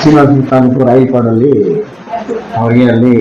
ಶ್ರೀನಿವಾಸ ತಾಲೂಕು ರಾಯಪಾಡಲ್ಲಿ ಅವರಿಗೆ ಅಲ್ಲಿ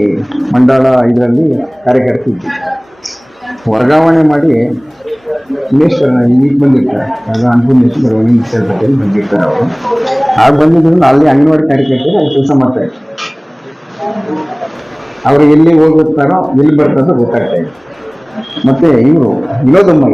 ಮಂಡಳ ಇದರಲ್ಲಿ ಕಾರ್ಯಕರ್ತ ಇದ್ದರು ವರ್ಗಾವಣೆ ಮಾಡಿ ಇನ್ನೇಶ್ವರ ಈಗ ಬಂದಿರ್ತಾರೆ. ಆಗ ಅನ್ನಪೂರ್ಣೇಶ್ವರ ಸೇರ್ಪಟ್ಟೆಯಲ್ಲಿ ಬಂದಿರ್ತಾರೆ ಅವರು. ಆಗ ಬಂದಿದ್ರು ಅಲ್ಲಿ ಅಂಗನವಾಡಿ ಕಾರ್ಯಕರ್ತರು ಅಲ್ಲಿ ಕೆಲಸ ಮಾಡ್ತಾ ಅವರು ಎಲ್ಲಿ ಹೋಗುತ್ತಾರೋ ಎಲ್ಲಿ ಬರ್ತಾರೋ ಗೊತ್ತಾಗ್ತಾ ಇದೆ ಮತ್ತೆ ಇವರು ವಿನೋದಮ್ಮ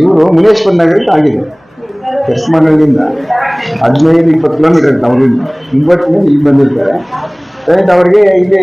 ಇವರು ಮುನೇಶ್ವರ ನಗರಕ್ಕೆ ಆಗಿದೆ. ಕೆಸ್ಮನಹಳ್ಳಿಯಿಂದ ಹದಿನೈದು, ಇಪ್ಪತ್ತು ಕಿಲೋಮೀಟರ್ ಅಂತ ಅವ್ರು ಇಂಬಟ್ಟಿನಿಂದ ಇಲ್ಲಿ ಬಂದಿರ್ತಾರೆ. ಆಯ್ತು ಅವ್ರಿಗೆ ಇಲ್ಲಿ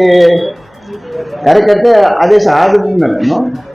ಕಾರ್ಯಕರ್ತೆ ಆದೇಶ ಆದ್ಮೇಲೆ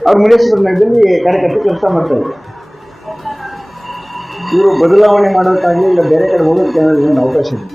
ಅವ್ರು ಮುನೇಶ್ವರ ನಗರದಲ್ಲಿ ಕಾರ್ಯಕರ್ತೆ ಕೆಲಸ ಮಾಡ್ತಾರೆ ಇವ್ರು ಬದಲಾವಣೆ ಮಾಡೋಕ್ಕಾಗಲಿ ಇಲ್ಲ ಬೇರೆ ಕಡೆ ಹೋಗೋಕ್ಕೆ ಏನು ಅವಕಾಶ ಇದೆ.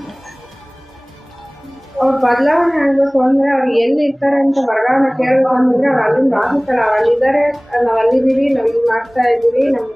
ಅವ್ರು ಬದಲಾವಣೆ ಆಗಬೇಕು ಅಂದ್ರೆ ಅವ್ರು ಎಲ್ಲಿ ಇರ್ತಾರೆ ಅಂತ ವರ್ಗಾವಣೆ ಕೇಳಬೇಕು ಅಂದ್ರೆ ಅವ್ರು ಅಲ್ಲಿಂದ ಆಗುತ್ತಲ್ಲ. ಅವ್ರು ಅಲ್ಲಿದ್ದಾರೆ, ನಾವ್ ಅಲ್ಲಿದ್ದೀವಿ, ನಾವ್ ಇಲ್ಲಿ ಮಾಡ್ತಾ ಇದ್ದೀವಿ, ನಮ್ಗೆ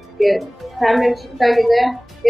ಫ್ಯಾಮಿಲಿ ಶಿಫ್ಟ್ ಆಗಿದೆ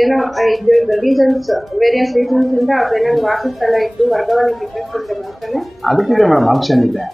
ಏನೋ ಇದ್ರ ರೀಸನ್ಸ್ ವೇರಿಯಸ್ ರೀಸನ್ಸ್ ಇಂದ ಅವ್ರೇನೋ ವಾಸಸ್ಥಳ ಇದ್ದು ವರ್ಗವನ್ನು ರಿಕ್ವೆಸ್ಟ್ ಮಾಡ್ತಾನೆ ಅದಕ್ಕಿದೆ ಮೇಡಮ್ ಆಪ್ಷನ್ ಇದೆ.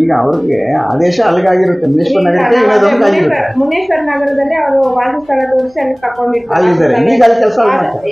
ಈಗ ಅವ್ರಿಗೆ ಆದೇಶ ಅಲ್ಲಿಗಾಗಿರುತ್ತೆ. ಮುನೇಶ್ವರ ನಗರಕ್ಕೆ ಮುನೇಶ್ವರ ನಗರದಲ್ಲಿ ಅವರು ವಾಸಸ್ಥಳ ತೋರಿಸಿ ಅಲ್ಲಿ ತಕೊಂಡಿರ್ತಾರೆ ಈಗ ಅಲ್ಲಿ ಕೆಲಸ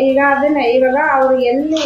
ಈಗ ಅದನ್ನ ಇವಾಗ ಅವ್ರು ಎಲ್ಲಿ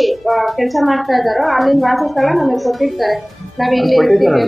ಕೆಲಸ ಮಾಡ್ತಾ ಇದಾರೋ ಅಲ್ಲಿನ ವಾಸಸ್ಥಳ ನಮಗೆ ಕೊಟ್ಟಿರ್ತಾರೆ. ನಾವ್ ಇರ್ತೀವಿ.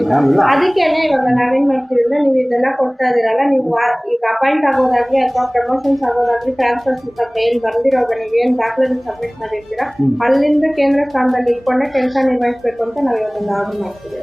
ಅದಕ್ಕೇನೆ ಇವಾಗ ನಾವೇನ್ ಮಾಡ್ತೀವಿ ಅಂದ್ರೆ ನೀವು ಇದೆಲ್ಲ ಕೊಡ್ತಾ ಇದೀರಲ್ಲ ನೀವು ಈಗ ಅಪಾಯಿಂಟ್ ಆಗೋದಾಗ್ಲಿ ಅಥವಾ ಪ್ರಮೋಷನ್ಸ್ ಆಗೋದಾಗ್ಲಿ ಟ್ರಾನ್ಸ್ಫರ್ಸ್ ಏನ್ ಬಂದಿರೋ ನೀವು ಏನ್ ದಾಖಲೆ ಸಬ್ಮಿಟ್ ಮಾಡಿರ್ತೀರ ಅಲ್ಲಿಂದ ಕೇಂದ್ರ ಸ್ಥಾನದಲ್ಲಿ ಇಟ್ಕೊಂಡೆ ಕೆಲಸ ನಿರ್ವಹಿಸ್ಬೇಕು ಅಂತ ನಾವು ಇವತ್ತೊಂದು ಆರ್ಡರ್ ಮಾಡ್ತೀವಿ.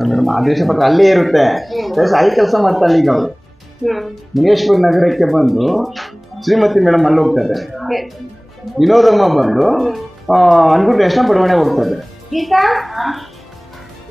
ಮೇಡಮ್ ಆದೇಶ ಪತ್ರ ಅಲ್ಲೇ ಇರುತ್ತೆ. ಅಲ್ಲಿ ಕೆಲಸ ಮಾಡ್ತಾರೆ ಈಗ ಅವರು. ಮುನೇಶ್ವರ್ ನಗರಕ್ಕೆ ಬಂದು ಶ್ರೀಮತಿ ಮೇಡಮ್ ಅಲ್ಲಿ ಹೋಗ್ತಾರೆ. ವಿನೋದಮ್ಮ ಬಂದು ಅನ್ಕೊಂಡು ಎಷ್ಟ ಬಡವಣೆ ಹೋಗ್ತಾ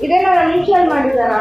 ಇದ್ದಾರೆ ಗೀತಾ ಇದೇನೋ ಇನ್ಶಿಯಲ್ ಮಾಡಿದಾರಾ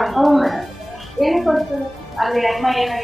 ಏನಕ್ಕೆ ಕೊಡ್ತಾರೆ ಅಲ್ಲಿ ಅಮ್ಮ ಏನೋ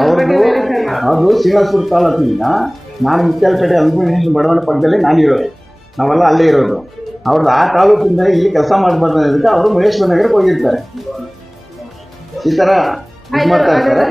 ಅವ್ರದ್ದು ಅದು ಶ್ರೀನಿವಾಸಪುರ ತಾಲೂಕಿನಿಂದ ನಾನು ಮುತ್ಯಾಲಪೇಟೆ ಅನ್ಬಿಟ್ಟು ಬಡವಣೆ ಪಕ್ಕದಲ್ಲಿ ನಾನು ಇರೋದು. ನಾವೆಲ್ಲ ಅಲ್ಲೇ ಇರೋದು. ಅವ್ರದ್ದು ಆ ತಾಲೂಕಿಂದ ಇಲ್ಲಿ ಕೆಲಸ ಮಾಡಬಾರ್ದು ಅನ್ನೋದಕ್ಕೆ ಅವರು ಮಹೇಶ್ವರ ನಗರಕ್ಕೆ ಹೋಗಿರ್ತಾರೆ. ಈ ಥರ ಇದು ಮಾಡ್ತಾ ಇರ್ತಾರೆ.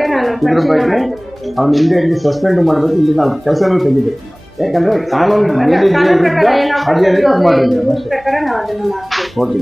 ಇದ್ರ ಬಗ್ಗೆ ಅವ್ನು ಹಿಂದೆ ಇಲ್ಲಿ ಸಸ್ಪೆಂಡ್ ಮಾಡಬೇಕು ಇಲ್ಲಿ ನಾವು ಕೆಲಸನೂ ತೆಗಿಬೇಕು. ಯಾಕಂದ್ರೆ ಕಾನೂನು ವಿರುದ್ಧ ರೀತಿ ಅದು ಮಾಡಿದ್ದೀವಿ ಅಷ್ಟೇ ಪ್ರಕಾರ ನಾವು ಅದನ್ನ ಮಾಡ್ತೀವಿ. ಓಕೆ